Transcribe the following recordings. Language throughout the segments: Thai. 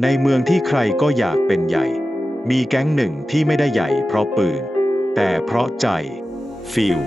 ในเมืองที่ใครก็อยากเป็นใหญ่ มีแก๊งหนึ่งที่ไม่ได้ใหญ่เพราะปืน แต่เพราะใจ ฟิล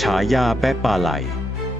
ฉายาแปะปลาไหล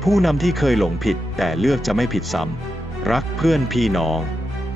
ผู้นำที่เคยหลงผิดแต่เลือกจะไม่ผิดซ้ำ รักเพื่อนพี่น้อง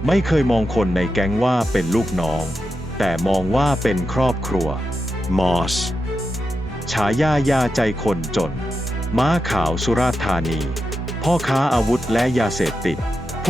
ไม่เคยมองคนในแก๊งว่าเป็นลูกน้อง แต่มองว่าเป็นครอบครัว มอส ฉายายาใจคนจน ม้าขาวสุราษฎร์ธานี พ่อค้าอาวุธและยาเสพติด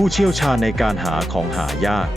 ผู้เชี่ยวชาญในการหาของหายาก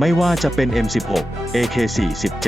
ไม่ว่าจะเป็น M16 AK47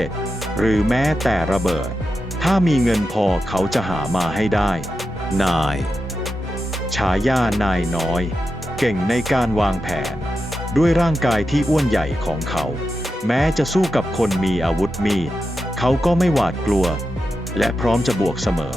หรือแม้แต่ระเบิด ถ้ามีเงินพอเขาจะหามาให้ได้ นาย ฉายานายน้อย เก่งในการวางแผน ด้วยร่างกายที่อ้วนใหญ่ของเขา แม้จะสู้กับคนมีอาวุธมีดเขาก็ไม่หวาดกลัว และพร้อมจะบวกเสมอ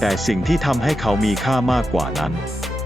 แต่สิ่งที่ทำให้เขามีค่ามากกว่านั้น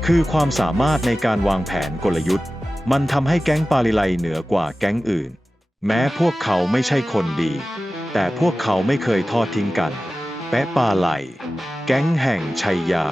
คือความสามารถในการวางแผนกลยุทธ์ มันทำให้แก๊งปาลิไลเหนือกว่าแก๊งอื่น แม้พวกเขาไม่ใช่คนดี แต่พวกเขาไม่เคยทอดทิ้งกัน แปะปาไหล แก๊งแห่งชัยยา